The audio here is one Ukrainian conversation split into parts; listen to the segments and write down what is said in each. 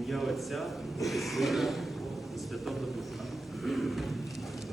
ім'я Отця і Сина і Святого Духа.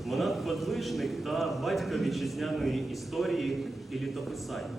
Монах подвижник та батько вітчизняної історії і літописання.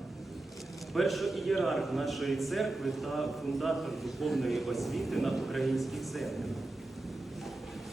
Першоієрарх нашої церкви та фундатор духовної освіти на українській землі.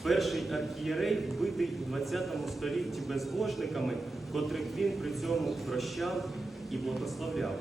Перший архієрей, вбитий у 20 столітті безбожниками, котрих він при цьому прощав і благословляв.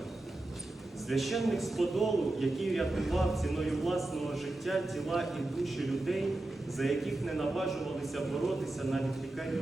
Священник з Подолу, який рятував ціною власного життя тіла і душі людей, за яких не наважувалися боротися навіть лікарі.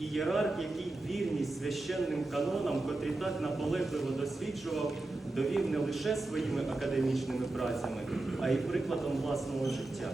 Ієрарх, який вірність священним канонам, котрі так наполегливо досліджував, довів не лише своїми академічними працями, а й прикладом власного життя.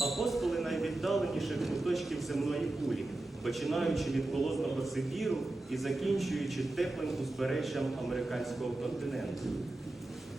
Апостоли найвіддаленіших куточків земної кулі, починаючи від холодного Сибіру і закінчуючи теплим узбережжям американського континенту.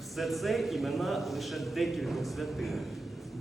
Все це імена лише декількох святих,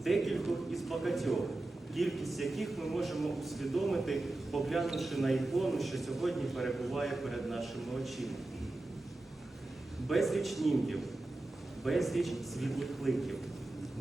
декількох із багатьох, кількість яких ми можемо усвідомити, поглянувши на ікону, що сьогодні перебуває перед нашими очима. Безліч німбів, безліч світлих ликів,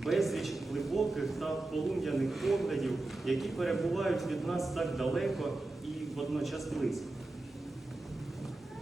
безліч глибоких та полум'яних поглядів, які перебувають від нас так далеко і водночас близько.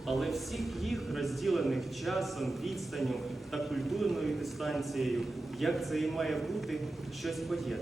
Але всіх їх, розділених часом, відстанню та культурною дистанцією, як це і має бути, щось поєднує.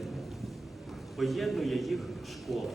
Поєднує їх школа.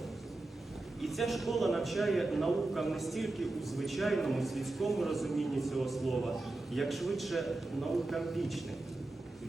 І ця школа навчає наукам не стільки у звичайному світському розумінні цього слова, як швидше наукам вічним,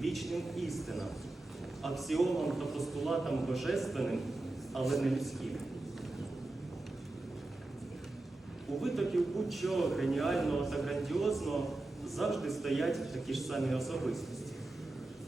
вічним істинам, аксіомам та постулатам божественним, але не людським. У витоків будь-чого геніального та грандіозного завжди стоять такі ж самі особистості.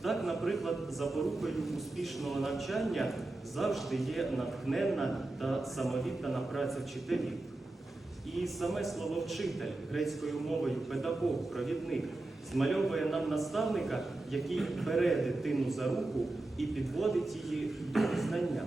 Так, наприклад, запорукою успішного навчання завжди є натхненна та самовіддана праця вчителів. І саме слово вчитель грецькою мовою педагог, провідник змальовує нам наставника, який бере дитину за руку і підводить її до знання.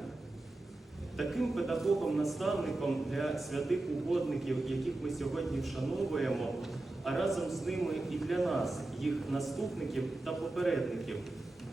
Таким педагогом-наставником для святих угодників, яких ми сьогодні вшановуємо, а разом з ними і для нас, їх наступників та попередників,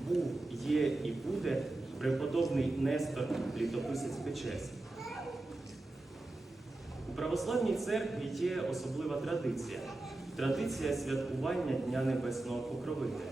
був, є і буде преподобний Нестор Літописець Печерський. У православній церкві є особлива традиція традиція святкування Дня Небесного Покровителя.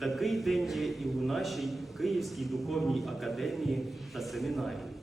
Такий день є і у нашій Київській духовній академії та семінарії.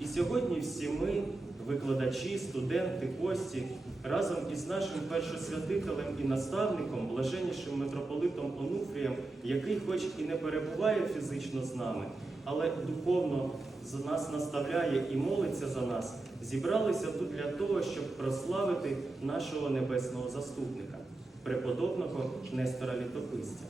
І сьогодні всі ми, викладачі, студенти, гості, разом із нашим першосвятителем і наставником, блаженнішим митрополитом Онуфрієм, який хоч і не перебуває фізично з нами, але духовно за нас наставляє і молиться за нас, зібралися тут для того, щоб прославити нашого небесного заступника, преподобного Нестора Літописця.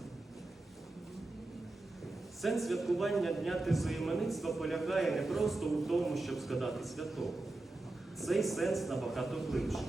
Сенс святкування Дня Тезоіменництва полягає не просто у тому, щоб згадати святого. Цей сенс набагато глибший.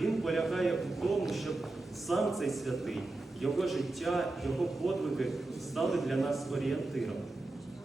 Він полягає у тому, щоб сам цей святий, його життя, його подвиги стали для нас орієнтиром.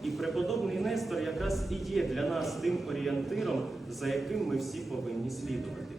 І преподобний Нестор якраз і є для нас тим орієнтиром, за яким ми всі повинні слідувати.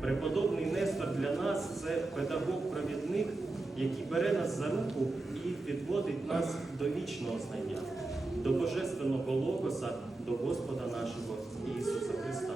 Преподобний Нестор для нас це педагог-провідник, який бере нас за руку і підводить нас до вічного знання, до Божественного Логоса, до Господа нашого Ісуса Христа.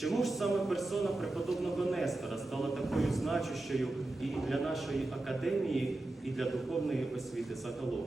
Чому ж саме персона преподобного Нестора стала такою значущою і для нашої академії, і для духовної освіти загалом?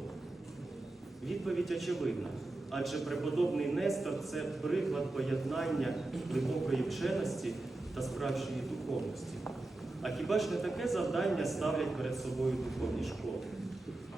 Відповідь очевидна, адже преподобний Нестор це приклад поєднання глибокої вченості та справжньої духовності. А хіба ж не таке завдання ставлять перед собою духовні школи?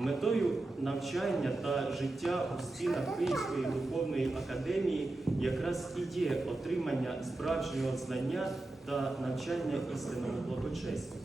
Метою навчання та життя у стінах Київської духовної академії якраз і є отримання справжнього знання та навчання істинному благочестю.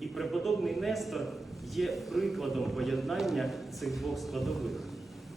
І преподобний Нестор є прикладом поєднання цих двох складових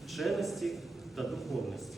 вченості та духовності,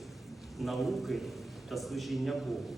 науки та служіння Богу.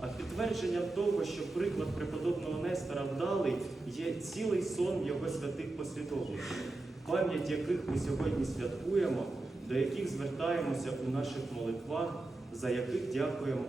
А підтвердженням того, що приклад преподобного Нестора вдалий, є цілий сон його святих послідовників, пам'ять яких ми сьогодні святкуємо, до яких звертаємося у наших молитвах, за яких дякуємо,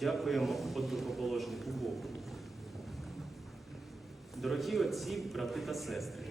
дякуємо одухоположнику Богу. Дорогі отці, брати та сестри,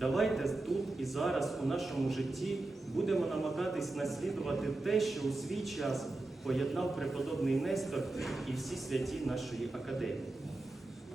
Давайте тут і зараз у нашому житті будемо намагатись наслідувати те, що у свій час поєднав преподобний Нестор і всі святі нашої академії.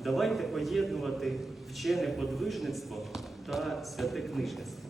Давайте поєднувати вчене подвижництво та святе книжництво.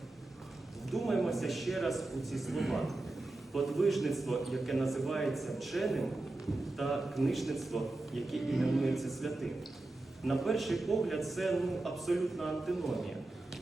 Вдумаймося ще раз у ці слова. Подвижництво, яке називається вченим, та книжництво, яке іменується святим. На перший погляд, це ну, абсолютна антиномія.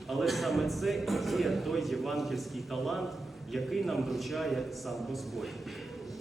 Але саме це і є той євангельський талант, який нам вручає сам Господь.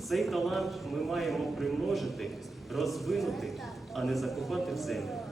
Цей талант ми маємо примножити, розвинути, а не закопати в землю.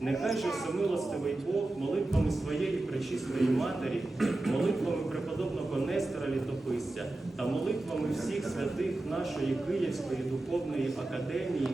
Нехай же всемилостивий Бог молитвами своєї пречистої матері, молитвами преподобного Нестора Літописця та молитвами всіх святих нашої Київської духовної академії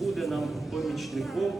буде нам помічником,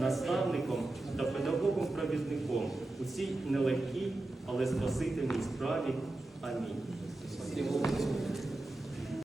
наставником та педагогом-провідником у цій нелегкій, але спасительній справі. Амінь.